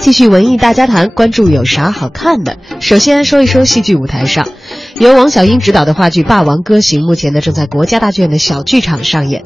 继续文艺大家谈，关注有啥好看的。首先说一说戏剧舞台上，由王小英执导的话剧《霸王歌行》，目前呢正在国家大剧院的小剧场上演。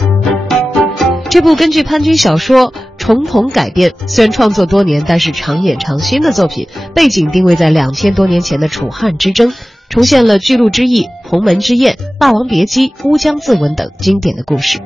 这部根据潘军小说重统改编，虽然创作多年，但是常演常新的作品，背景定位在两千多年前的楚汉之争，重现了巨鹿之役、鸿门之宴、霸王别姬、乌江自刎等经典的故事。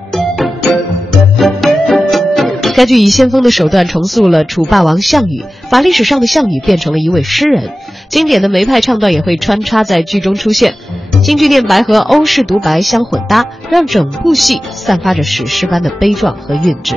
该剧以先锋的手段重塑了楚霸王项羽，把历史上的项羽变成了一位诗人。经典的梅派唱段也会穿插在剧中出现，京剧念白和欧式独白相混搭，让整部戏散发着史诗般的悲壮和韵致。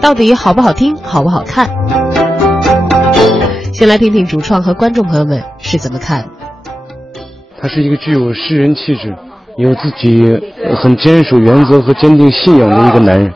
到底好不好听，好不好看？先来听听主创和观众朋友们是怎么看。他是一个具有诗人气质。有自己很坚守原则和坚定信仰的一个男人，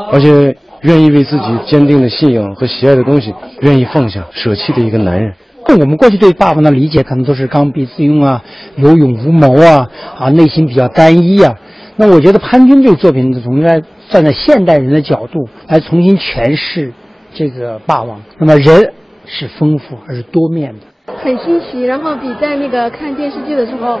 而且愿意为自己坚定的信仰和喜爱的东西愿意放下、舍弃的一个男人。我们过去对爸爸的理解可能都是刚愎自用啊、有勇无谋啊、啊内心比较单一啊。那我觉得潘军这个作品从来站在现代人的角度来重新诠释这个霸王。那么人是丰富而是多面的。很新奇，然后比在那个看电视剧的时候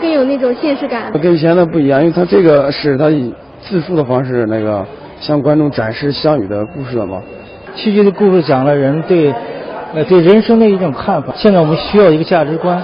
更有那种现实感。跟以前的不一样，因为他这个是他以自述的方式，那个向观众展示项羽的故事了嘛。戏剧的故事讲了人对，呃，对人生的一种看法。现在我们需要一个价值观，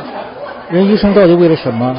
人一生到底为了什么？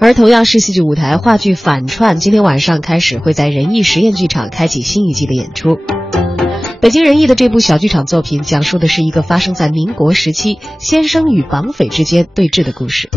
而同样是戏剧舞台，话剧反串今天晚上开始会在仁义实验剧场开启新一季的演出。北京人艺的这部小剧场作品，讲述的是一个发生在民国时期先生与绑匪之间对峙的故事。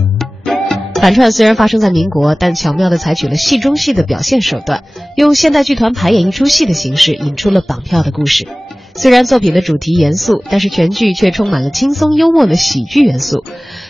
反串虽然发生在民国，但巧妙地采取了戏中戏的表现手段，用现代剧团排演一出戏的形式，引出了绑票的故事。虽然作品的主题严肃，但是全剧却充满了轻松幽默的喜剧元素。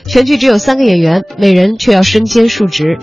全剧只有三个演员，每人却要身兼数职，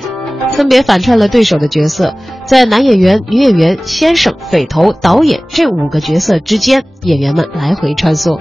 分别反串了对手的角色。在男演员、女演员、先生、匪头、导演这五个角色之间，演员们来回穿梭。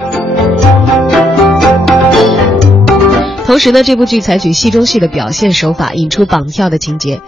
同时呢，这部剧采取戏中戏的表现手法，引出绑票的情节。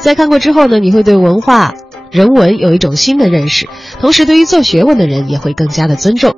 在看过之后呢，你会对文化。人文有一种新的认识，同时对于做学问的人也会更加的尊重。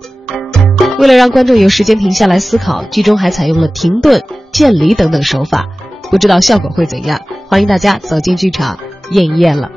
为了让观众有时间停下来思考，剧中还采用了停顿、渐离等等手法，不知道效果会怎样欢迎大家走进剧场验一验了。